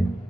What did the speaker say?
it.